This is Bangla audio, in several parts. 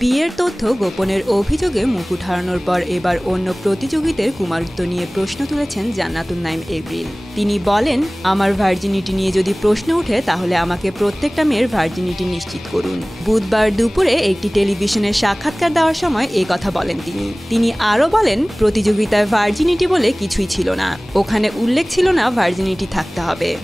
বিয়ের তথ্য গোপনের অভিযোগে মুকুট হারানোর পর এবার অন্য প্রতিযোগীদের কুমারত্ব নিয়ে প্রশ্ন তুলেছেন জান্নাতুল নাইম এপ্রিল। তিনি বলেন, আমার ভার্জিনিটি নিয়ে যদি প্রশ্ন ওঠে তাহলে আমাকে প্রত্যেকটা মেয়ের ভার্জিনিটি নিশ্চিত করুন। বুধবার দুপুরে একটি টেলিভিশনের সাক্ষাৎকার দেওয়ার সময় এই কথা বলেন তিনি। তিনি আরও বলেন, প্রতিযোগিতায় ভার্জিনিটি বলে কিছুই ছিল না। ওখানে উল্লেখ ছিল না ভার্জিনিটি থাকতে হবে।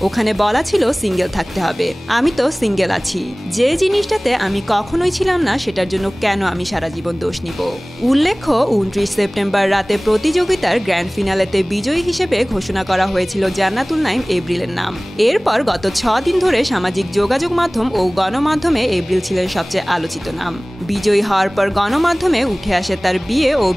ওখানে বলা ছিল সিঙ্গেল থাকতে হবে। আমি তো সিঙ্গেল আছি। যে জিনিসটাতে আমি কখনোই ছিলাম না, সেটার জন্য কেন আমি সারা জীবন দোষ নিব? উল্লেখ্য, উনত্রিশ সেপ্টেম্বর রাতে প্রতিযোগিতার গ্র্যান্ড ফিনালেতে বিজয়ী হিসেবে ঘোষণা করা হয়েছিল জান্নাতুল নাইম এব্রিলের নাম। এরপর গত ছ দিন ধরে সামাজিক যোগাযোগ মাধ্যম ও গণমাধ্যমে এব্রিল ছিলেন সবচেয়ে আলোচিত নাম। বিজয়ী হওয়ার পর গণমাধ্যমে উঠে আসে তার বিয়ে ও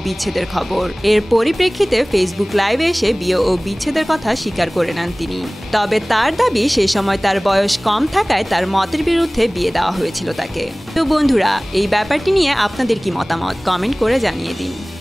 বিচ্ছেদের খবর। এর পরিপ্রেক্ষিতে ফেসবুক লাইভে এসে বিয়ে ও বিচ্ছেদের কথা স্বীকার করে নেন তিনি। তবে তার দাবি, সে সময় তার বয়স কম থাকায় তার মতের বিরুদ্ধে বিয়ে দেওয়া হয়েছিল তাকে। তো বন্ধুরা, এই ব্যাপারটি নিয়ে আপনাদের কি মতামত? কমেন্ট করে জানিয়ে দিন।